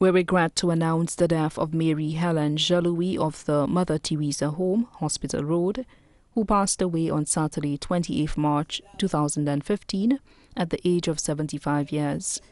We regret to announce the death of Mary Helen Jn Louis of the Mother Teresa Home, Hospital Road, who passed away on Saturday, 28 March 2015, at the age of 75 years.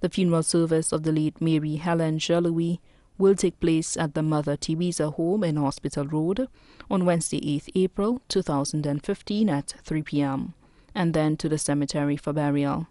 The funeral service of the late Mary Helen Jn Louis will take place at the Mother Teresa Home in Hospital Road on Wednesday, 8th April 2015 at 3 p.m., and then to the cemetery for burial.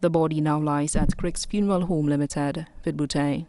The body now lies at Crick's Funeral Home Limited, Vidbutey.